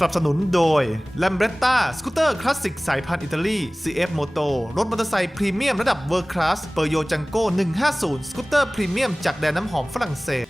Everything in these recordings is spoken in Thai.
สนับสนุนโดย l a m b r e t t a สกูตเตอร์คลาสสิกสายพันธุ์อิตาลี CF Moto รถมอเตอร์ไซค์พรีเมียมระดับเวอร์คลาสเปอร์โยจังโก้150 สกูตเตอร์พรีเมียมจากแดนน้ำหอมฝรั่งเศส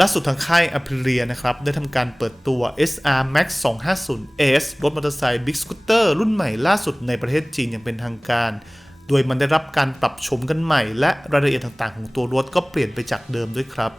ล่าสุดทางค่าย Aprilia นะครับ ได้ทำการเปิดตัว SR Max 250S รถมอเตอร์ไซค์ Big Scooter รุ่นใหม่ล่าสุดในประเทศจีนอย่างเป็นทางการ โดยมันได้รับการปรับโฉมกันใหม่ และรายละเอียดต่างๆ ของตัวรถก็เปลี่ยนไปจากเดิมด้วยครับ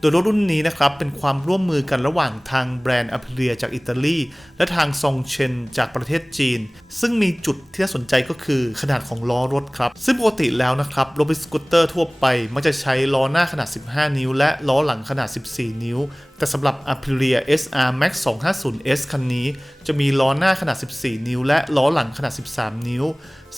โดยรถรุ่นนี้นะครับเป็นความร่วมมือกันระหว่างทางแบรนด์ Aprilia จากอิตาลี และทางซองเชนจากประเทศจีน ซึ่งมีจุดที่น่าสนใจก็คือขนาดของล้อรถครับ ซึ่งปกติแล้วนะครับรถบิสกูตเตอร์ทั่วไปมักจะใช้ล้อหน้าขนาด 15 นิ้ว และล้อหลังขนาด 14 นิ้ว แต่สำหรับ Aprilia SR Max 250S คันนี้ จะมีล้อหน้าขนาด 14 นิ้ว และล้อหลังขนาด 13 นิ้ว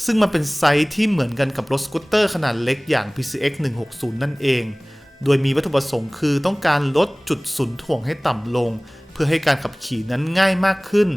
ซึ่งมันเป็นไซส์ที่เหมือนกันกับรถสกูตเตอร์ขนาดเล็กอย่าง PCX 160 นั่นเอง โดยมีวัตถุประสงค์คือต้องการลดจุดศูนย์ถ่วงให้ต่ำลง เพื่อให้การขับขี่นั้นง่ายมากขึ้น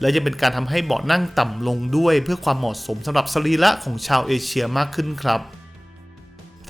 และยังเป็นการทำให้เบาะนั่งต่ำลงด้วย เพื่อความเหมาะสมสำหรับสรีระของชาวเอเชียมากขึ้นครับ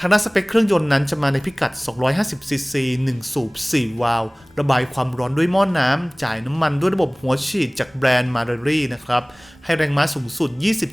ทางด้านสเปคเครื่องยนต์นั้นจะมาในพิกัด 250 ซีซี 1 สูบ 4 วาล์ว ระบายความร้อนด้วยหม้อน้ำ จ่ายน้ำมันด้วยระบบหัวฉีดจากแบรนด์ m a r r i นะครับ ให้แรงม้าสูงสุด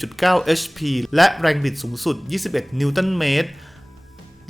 20.9 HP และแรงบิดสูงสุด 21 นิวตันเมตร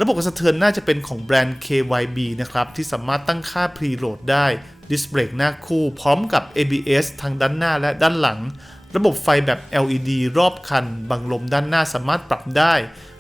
ระบบกระสะเทือนน่าจะเป็นของแบรนด์ KYB นะครับ ที่สามารถตั้งค่า preload ได้ดิสเบรกหน้าคู่ พร้อมกับ ABS ทางด้านหน้าและด้านหลัง ระบบไฟแบบ LED รอบคัน บังลมด้านหน้าสามารถปรับได้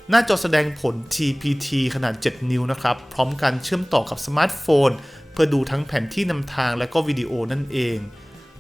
หน้าจอแสดงผล TPT ขนาด 7 นิ้วนะครับ พร้อมการเชื่อมต่อกับสมาร์ทโฟน เพื่อดูทั้งแผนที่นำทางและก็วิดีโอนั่นเอง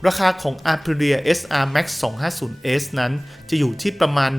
ราคาของ Aprilia SR Max 250S นั้น จะอยู่ที่ประมาณ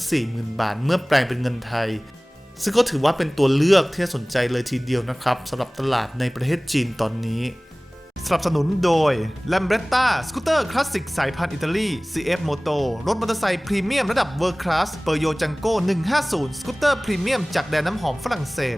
140,000 บาท เมื่อแปลงเป็นเงินไทย ซึ่งก็ถือว่าเป็นตัวเลือกที่สนใจเลยทีเดียวนะครับสำหรับตลาดในประเทศจีนตอนนี้ สนับสนุนโดย l a m b r e t t a สกูตเตอร์คลาสสิกสายพันธุ์อิตาลี CF Moto รถมอเตอร์ไซค์พรีเมียมระดับเวอร์คลาสเปอร์โยจังโก้150 สกูตเตอร์พรีเมียมจากแดนน้ำหอมฝรั่งเศส